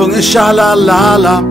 sjunger tja-la-la-la.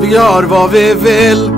Vi gör vad vi vill.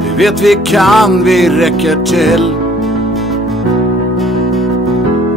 Vi vet vi kan, vi räcker till.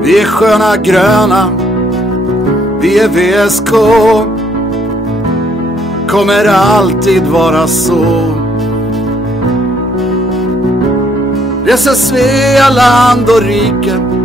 Vi är sköna gröna. Vi är VSK. Kommer alltid vara så. Reser Svealand och riken.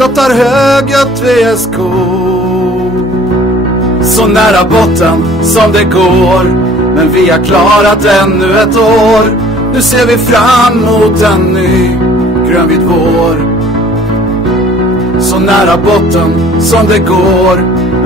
Stöttar högljutt VSK Så nära botten som det går. Men vi har klarat ännu ett år. Nu ser vi fram mot en ny grönvit vår. Så nära botten som det går.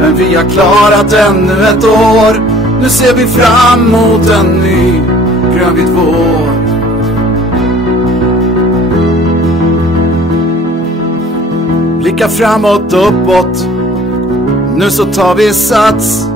Men vi har klarat ännu ett år. Nu ser vi fram mot en ny grönvit vår. Blicka framåt, uppåt. Nu så tar vi sats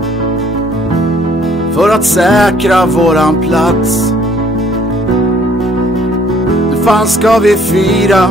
För att säkra våran plats. Nu fan ska vi fira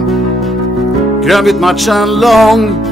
Grönvitt-matchen lång.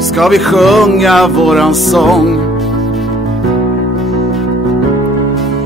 Ska vi sjunga våran sång?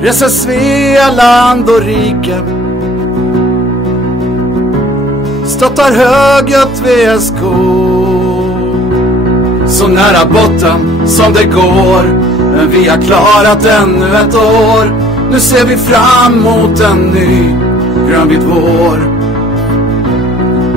Reser Svealand och rike. Stöttar högljutt VSK Så nära botten som det går. Men vi har klarat ännu ett år. Nu ser vi fram mot en ny grönvit vår.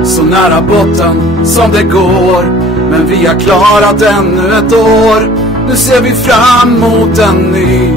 Så nära botten som det går. Men vi har klarat ännu ett år. Nu ser vi fram mot en ny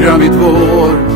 grönvit vår.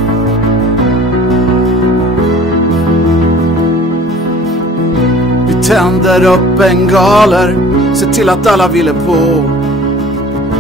Tänder upp bengaler ser till att alla ville på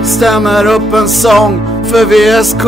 Stämmer upp en sång för VSK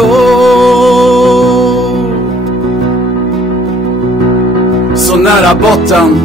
Så nära botten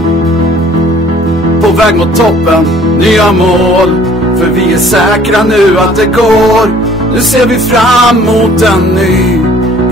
På väg mot toppen Nya mål. För vi är säkra nu att det går. Nu ser vi fram mot en ny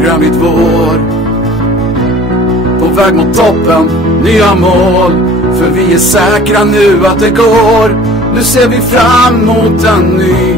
grönvit vår. På väg mot toppen, nya mål. För vi är säkra nu att det går. Nu ser vi fram mot en ny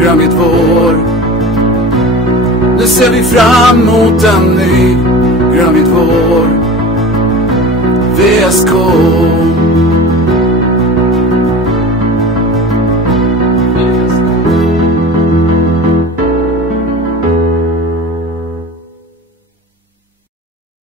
grönvit vår. Nu ser vi fram mot en ny grönvit vår. VSK